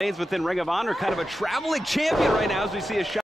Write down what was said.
within Ring of Honor, kind of a traveling champion right now as we see a shot.